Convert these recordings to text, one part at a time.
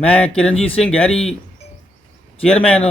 ਮੈਂ ਕਿਰਨਜੀਤ ਸਿੰਘ ਗਹਿਰੀ ਚੇਅਰਮੈਨ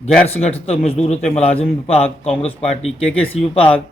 ਗੈਰ ਸੰਗਠਿਤ ਮਜ਼ਦੂਰ ਅਤੇ ਮੁਲਾਜ਼ਮ ਵਿਭਾਗ ਕਾਂਗਰਸ ਪਾਰਟੀ ਕੇਕੇਸੀ ਵਿਭਾਗ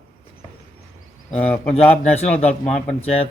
ਪੰਜਾਬ ਨੈਸ਼ਨਲ ਅਦਾਲਤ ਮਹਾਪੰਚਾਇਤ।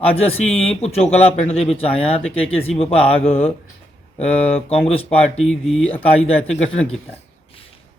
ਅੱਜ ਅਸੀਂ ਭੁੱਚੋ ਕਲਾ ਪਿੰਡ ਦੇ ਵਿੱਚ ਆਏ ਹਾਂ ਤੇ ਕੇਕੇਸੀ ਵਿਭਾਗ ਕਾਂਗਰਸ ਪਾਰਟੀ ਦੀ ਇਕਾਈ ਦਾ ਇੱਥੇ ਗਠਨ ਕੀਤਾ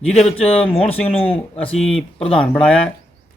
ਜਿਹਦੇ ਵਿੱਚ ਮੋਹਨ ਸਿੰਘ ਨੂੰ ਅਸੀਂ ਪ੍ਰਧਾਨ ਬਣਾਇਆ ਹੈ,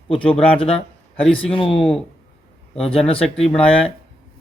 ਭੁੱਚੋ ਬ੍ਰਾਂਚ ਦਾ। ਹਰੀ ਸਿੰਘ ਨੂੰ ਜਨਰਲ ਸੈਕਟਰੀ ਬਣਾਇਆ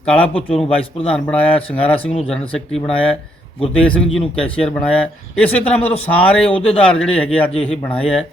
ਕਾਲਾ ਭੁੱਚੋ ਨੂੰ ਵਾਈਸ ਪ੍ਰਧਾਨ ਬਣਾਇਆ ਹੈ, ਸਿੰਗਾਰਾ ਸਿੰਘ ਨੂੰ ਜਨਰਲ ਸੈਕਟਰੀ ਬਣਾਇਆ ਹੈ, ਗੁਰਤੇਜ ਸਿੰਘ ਜੀ ਨੂੰ ਕੈਸ਼ੀਅਰ ਬਣਾਇਆ। ਇਸੇ ਤਰ੍ਹਾਂ ਮਤਲਬ ਸਾਰੇ ਅਹੁਦੇਦਾਰ ਜਿਹੜੇ ਹੈਗੇ ਅੱਜ ਇਹ ਬਣਾਏ ਹੈ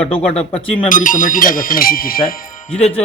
ਘੱਟੋ ਘੱਟ 25 ਮੈਂਬਰੀ ਕਮੇਟੀ ਦਾ ਗਠਨ ਅਸੀਂ ਕੀਤਾ। ਜਿਹਦੇ 'ਚ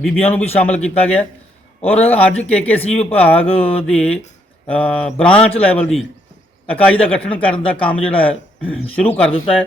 ਬੀਬੀਆਂ ਨੂੰ ਵੀ ਸ਼ਾਮਲ ਕੀਤਾ ਗਿਆ। ਔਰ ਅੱਜ ਕੇਕੇਸੀ ਵਿਭਾਗ ਦੇ ਬ੍ਰਾਂਚ ਲੈਵਲ ਦੀ ਇਕਾਈ ਦਾ ਗਠਨ ਕਰਨ ਦਾ ਕੰਮ ਜਿਹੜਾ ਸ਼ੁਰੂ ਕਰ ਦਿੱਤਾ ਹੈ।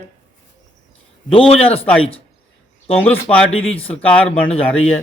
2027 ਚ ਕਾਂਗਰਸ ਪਾਰਟੀ ਦੀ ਸਰਕਾਰ ਬਣਨ ਜਾ ਰਹੀ ਹੈ।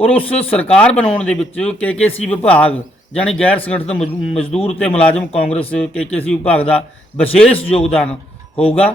ਔਰ ਉਸ ਸਰਕਾਰ ਬਣਾਉਣ ਦੇ ਵਿੱਚ ਕੇਕੇਸੀ ਵਿਭਾਗ, ਜਾਣੀ ਗੈਰ ਸੰਗਠਿਤ ਮਜ਼- ਮਜ਼ਦੂਰ ਤੇ ਮੁਲਾਜ਼ਮ ਕਾਂਗਰਸ ਕੇਕੇਸੀ ਵਿਭਾਗ ਦਾ ਵਿਸ਼ੇਸ਼ ਯੋਗਦਾਨ ਹੋਊਗਾ।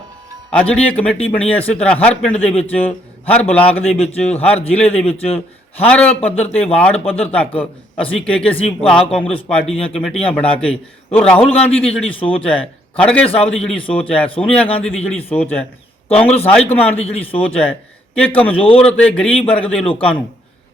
ਆ ਜਿਹੜੀ ਇਹ ਕਮੇਟੀ ਬਣੀ ਹੈ, ਇਸੇ ਤਰ੍ਹਾਂ ਹਰ ਪਿੰਡ ਦੇ ਵਿੱਚ, ਹਰ ਬਲਾਕ ਦੇ ਵਿੱਚ, ਹਰ ਜ਼ਿਲ੍ਹੇ ਦੇ ਵਿੱਚ, ਹਰ ਪੱਧਰ ਤੇ ਵਾਰਡ ਪੱਧਰ ਤੱਕ ਅਸੀਂ ਕੇਕੇਸੀ ਵਿਭਾਗ, ਕਾਂਗਰਸ ਪਾਰਟੀ ਦੀਆਂ ਕਮੇਟੀਆਂ ਬਣਾ ਕੇ, ਉਹ ਰਾਹੁਲ ਗਾਂਧੀ ਦੀ ਜਿਹੜੀ ਸੋਚ ਹੈ, ਖੜਗੇ ਸਾਹਿਬ ਦੀ ਜਿਹੜੀ ਸੋਚ ਹੈ, ਸੋਨੀਆ ਗਾਂਧੀ ਦੀ ਜਿਹੜੀ ਸੋਚ ਹੈ, ਕਾਂਗਰਸ ਹਾਈ ਕਮਾਂਡ ਦੀ ਜਿਹੜੀ ਸੋਚ ਹੈ ਕਿ ਕਮਜ਼ੋਰ ਅਤੇ ਗਰੀਬ ਵਰਗ ਦੇ ਲੋਕਾਂ ਨੂੰ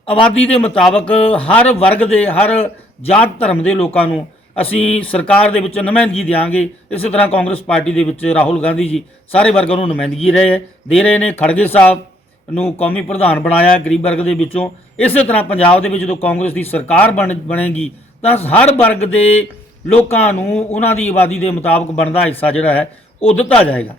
ਆਬਾਦੀ ਦੇ ਮੁਤਾਬਕ ਹਰ ਵਰਗ ਦੇ, ਹਰ ਜਾਤ ਧਰਮ ਦੇ ਲੋਕਾਂ ਨੂੰ ਅਸੀਂ ਸਰਕਾਰ ਦੇ ਵਿੱਚ ਨੁਮਾਇੰਦਗੀ ਦਿਆਂਗੇ। ਇਸੇ ਤਰ੍ਹਾਂ ਕਾਂਗਰਸ ਪਾਰਟੀ ਦੇ ਵਿੱਚ ਰਾਹੁਲ ਗਾਂਧੀ ਜੀ ਸਾਰੇ ਵਰਗਾਂ ਨੂੰ ਨੁਮਾਇੰਦਗੀ ਰਹੇ ਦੇ ਰਹੇ ਨੇ ਖੜਗੇ ਸਾਹਿਬ ਨੂੰ ਕੌਮੀ ਪ੍ਰਧਾਨ ਬਣਾਇਆ ਗਰੀਬ ਵਰਗ ਦੇ ਵਿੱਚੋਂ। ਇਸੇ ਤਰ੍ਹਾਂ ਪੰਜਾਬ ਦੇ ਵਿੱਚ ਜਦੋਂ ਕਾਂਗਰਸ ਦੀ ਸਰਕਾਰ ਬਣ, ਬਣੇਗੀ ਤਾਂ ਹਰ ਵਰਗ ਦੇ ਲੋਕਾਂ ਨੂੰ ਉਹਨਾਂ ਦੀ ਆਬਾਦੀ ਦੇ ਮੁਤਾਬਕ ਬਣਦਾ ਹਿੱਸਾ ਜਿਹੜਾ ਹੈ, ਉਹ ਦਿੱਤਾ ਜਾਏਗਾ।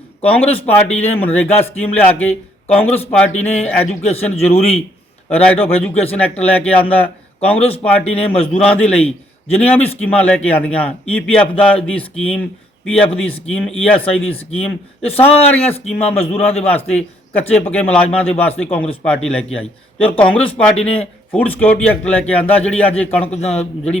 ਕਾਂਗਰਸ ਪਾਰਟੀ ਨੇ ਮਨਰੇਗਾ ਸਕੀਮ ਲਿਆ ਕੇ ਕਾਂਗਰਸ ਪਾਰਟੀ ਨੇ ਐਜੂਕੇਸ਼ਨ ਜ਼ਰੂਰੀ ਰਾਈਟ ਆਫ ਐਜੂਕੇਸ਼ਨ ਐਕਟ ਲੈ ਕੇ ਆਂਦਾ। ਕਾਂਗਰਸ ਪਾਰਟੀ ਨੇ ਮਜ਼ਦੂਰਾਂ ਦੇ ਲਈ ਜਿੰਨੀਆਂ ਵੀ ਸਕੀਮਾਂ ਲੈ ਕੇ ਆਂਦੀਆਂ ਈਪੀਐਫ ਦਾ ਦੀ ਸਕੀਮ ਪੀਐਫ ਦੀ ਸਕੀਮ ਈਐਸਆਈ ਦੀ ਸਕੀਮ, ਇਹ ਸਾਰੀਆਂ ਸਕੀਮਾਂ ਮਜ਼ਦੂਰਾਂ ਦੇ ਵਾਸਤੇ, ਕੱਚੇ ਪੱਕੇ ਮੁਲਾਜ਼ਮਾਂ ਦੇ ਵਾਸਤੇ ਕਾਂਗਰਸ ਪਾਰਟੀ ਲੈ ਕੇ ਆਈ। ਤੇ ਔਰ ਕਾਂਗਰਸ ਪਾਰਟੀ ਨੇ ਫੂਡ ਸਿਕਿਉਰਿਟੀ ਐਕਟ ਲੈ ਕੇ ਆਂਦਾ, ਜਿਹੜੀ ਅੱਜ ਕਣਕ ਜਿਹੜੀ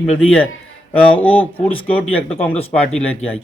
ਮਿਲਦੀ ਹੈ ਉਹ food security act Congress party ਲੈ ਕੇ ਆਈ।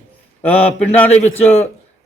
ਪਿੰਡਾਂ ਦੇ ਵਿੱਚ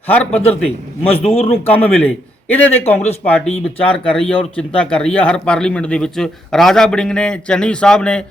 ਹਰ ਪੱਧਰ ਤੇ ਮਜ਼ਦੂਰ ਨੂੰ ਕੰਮ ਮਿਲੇ। ਇਹਦੇ ਤੇ ਕਾਂਗਰਸ ਪਾਰਟੀ ਵਿਚਾਰ ਕਰ ਰਹੀ ਹੈ ਔਰ ਚਿੰਤਾ ਕਰ ਰਹੀ ਹੈ ਹਰ ਪਾਰਲੀਮੈਂਟ ਦੇ ਵਿੱਚ ਰਾਜਾ ਬੜਿੰਗ ਨੇ, ਚੰਨੀ ਸਾਹਿਬ ਨੇ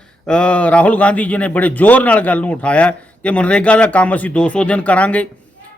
ਰਾਹੁਲ ਗਾਂਧੀ ਜੀ ਨੇ ਬੜੇ ਜ਼ੋਰ ਨਾਲ ਗੱਲ ਨੂੰ ਉਠਾਇਆ ਕਿ ਮਨਰੇਗਾ ਦਾ ਕੰਮ ਅਸੀਂ 200 ਦਿਨ ਕਰਾਂਗੇ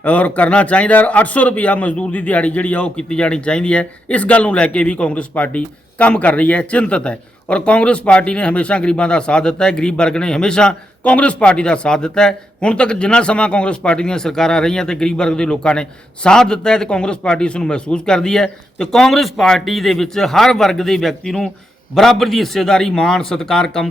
ਔਰ ਕਰਨਾ ਚਾਹੀਦਾ ਔਰ 800 ਰੁਪਿਆ ਮਜ਼ਦੂਰ ਦੀ ਦਿਹਾੜੀ ਜਿਹੜੀ ਆ ਉਹ ਕੀਤੀ ਜਾਣੀ ਚਾਹੀਦੀ ਹੈ। ਇਸ ਗੱਲ ਨੂੰ ਲੈ ਕੇ ਵੀ ਕਾਂਗਰਸ ਪਾਰਟੀ ਕੰਮ ਕਰ ਰਹੀ ਹੈ, ਚਿੰਤਤ ਹੈ। ਔਰ ਕਾਂਗਰਸ ਪਾਰਟੀ ਨੇ ਹਮੇਸ਼ਾ ਗਰੀਬਾਂ ਦਾ ਸਾਥ ਦਿੱਤਾ ਹੈ। ਗਰੀਬ ਵਰਗ ਨੇ ਹਮੇਸ਼ਾ ਕਾਂਗਰਸ ਪਾਰਟੀ ਦਾ ਸਾਥ ਦਿੱਤਾ ਹੈ। ਹੁਣ ਤੱਕ ਜਿੰਨਾ ਸਮਾਂ ਕਾਂਗਰਸ ਪਾਰਟੀ ਦੀਆਂ ਸਰਕਾਰਾਂ ਰਹੀਆਂ ਤੇ ਗਰੀਬ ਵਰਗ ਦੇ ਲੋਕਾਂ ਨੇ ਸਾਥ ਦਿੱਤਾ ਹੈ ਤੇ ਕਾਂਗਰਸ ਪਾਰਟੀ ਇਸ ਨੂੰ ਮਹਿਸੂਸ ਕਰਦੀ ਹੈ। ਤੇ ਕਾਂਗਰਸ ਪਾਰਟੀ ਦੇ ਵਿੱਚ ਹਰ ਵਰਗ ਦੇ ਵਿਅਕਤੀ ਨੂੰ ਬਰਾਬਰ ਦੀ ਹਿੱਸੇਦਾਰੀ, ਮਾਣ, ਸਤਿਕਾਰ ਕੰਮ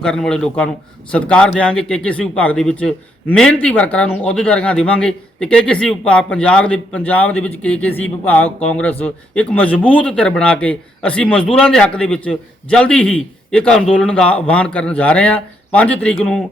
ਕਰਨ ਵਾਲੇ ਲੋਕਾਂ ਨੂੰ ਸਤਿਕਾਰ ਦੇਵਾਂਗੇ ਕਿ ਕਿਸੇ ਵਿਭਾਗ ਦੇ ਵਿੱਚ ਮਿਹਨਤੀ ਵਰਕਰਾਂ ਨੂੰ ਅਹੁਦੇਦਾਰੀਆਂ ਦੇਵਾਂਗੇ ਤੇ ਕਿ ਕਿਸੇ ਵਿਭਾਗ ਪੰਜਾਬ ਦੇ ਪੰਜਾਬ ਦੇ ਵਿੱਚ ਕਿ ਕਿਸੇ ਵਿਭਾਗ ਕਾਂਗਰਸ ਇੱਕ ਮਜ਼ਬੂਤ ਧਿਰ ਬਣਾ ਕੇ ਅਸੀਂ ਮਜ਼ਦੂਰਾਂ ਦੇ ਹੱਕ ਦੇ ਵਿੱਚ ਜਲਦੀ ਹੀ ਇੱਕ ਅੰਦੋਲਨ ਦਾ ਆਹਵਾਨ ਕਰਨ ਜਾ ਰਹੇ ਹਾਂ। 5 ਤਰੀਕ ਨੂੰ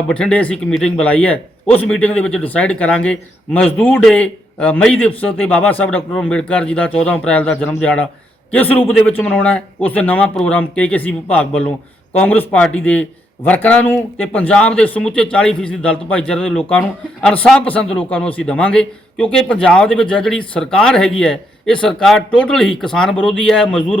ਬਠਿੰਡੇ ਅਸੀਂ ਇੱਕ ਮੀਟਿੰਗ ਬੁਲਾਈ ਹੈ। ਉਸ ਮੀਟਿੰਗ ਦੇ ਵਿੱਚ ਡਿਸਾਈਡ ਕਰਾਂਗੇ। ਮਜ਼ਦੂਰ ਡੇ ਮਈ ਦਿਵਸ ਤੇ ਬਾਬਾ ਸਾਹਿਬ ਡਾਕਟਰ ਅੰਬੇਡਕਰ ਜੀ ਦਾ 14 ਅਪ੍ਰੈਲ ਦਾ ਜਨਮ ਦਿਹਾੜਾ ਕਿਸ ਰੂਪ ਦੇ ਵਿੱਚ ਮਨਾਉਣਾ ਹੈ, ਉਸ ਤੇ ਨਵਾਂ ਪ੍ਰੋਗਰਾਮ ਕੇਕੇਸੀ ਵਿਭਾਗ ਵੱਲੋਂ ਕਾਂਗਰਸ ਪਾਰਟੀ ਦੇ ਵਰਕਰਾਂ ਨੂੰ ਤੇ ਪੰਜਾਬ ਦੇ ਸਮੁੱਚੇ 40% ਦਲਤ ਭਾਈਚਾਰੇ ਦੇ ਲੋਕਾਂ ਨੂੰ ਅਨਸਾਫ਼ ਪਸੰਦ ਲੋਕਾਂ ਨੂੰ ਅਸੀਂ ਦਵਾਂਗੇ। ਕਿਉਂਕਿ ਪੰਜਾਬ ਦੇ ਵਿੱਚ ਜਿਹੜੀ ਸਰਕਾਰ ਹੈਗੀ ਹੈ ਇਹ ਸਰਕਾਰ ਟੋਟਲ ਹੀ ਕਿਸਾਨ ਵਿਰੋਧੀ ਹੈ, ਮਜ਼ਦੂਰ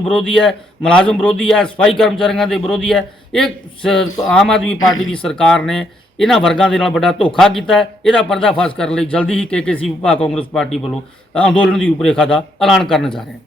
ਵਿਰੋਧੀ ਹੈ, ਮੁਲਾਜ਼ਮ ਵਿਰੋਧੀ ਹੈ, ਸਫ਼ਾਈ ਕਰਮਚਾਰੀਆਂ ਦੇ ਵਿਰੋਧੀ ਹੈ। ਇਹ ਸ- ਆਮ ਆਦਮੀ ਪਾਰਟੀ ਦੀ ਸਰਕਾਰ ਨੇ ਇਹਨਾਂ ਵਰਗਾਂ ਦੇ ਨਾਲ ਵੱਡਾ ਧੋਖਾ ਕੀਤਾ ਇਹਦਾ ਪਰਦਾਫਾਸ਼ ਕਰਨ ਲਈ ਜਲਦੀ ਹੀ ਕੇਕੇਸੀ ਵਿਭਾਗ ਕਾਂਗਰਸ ਪਾਰਟੀ ਵੱਲੋਂ ਅੰਦੋਲਨ ਦੀ ਰੂਪਰੇਖਾ ਦਾ ਐਲਾਨ ਕਰਨ ਜਾ ਰਹੇ ਹਾਂ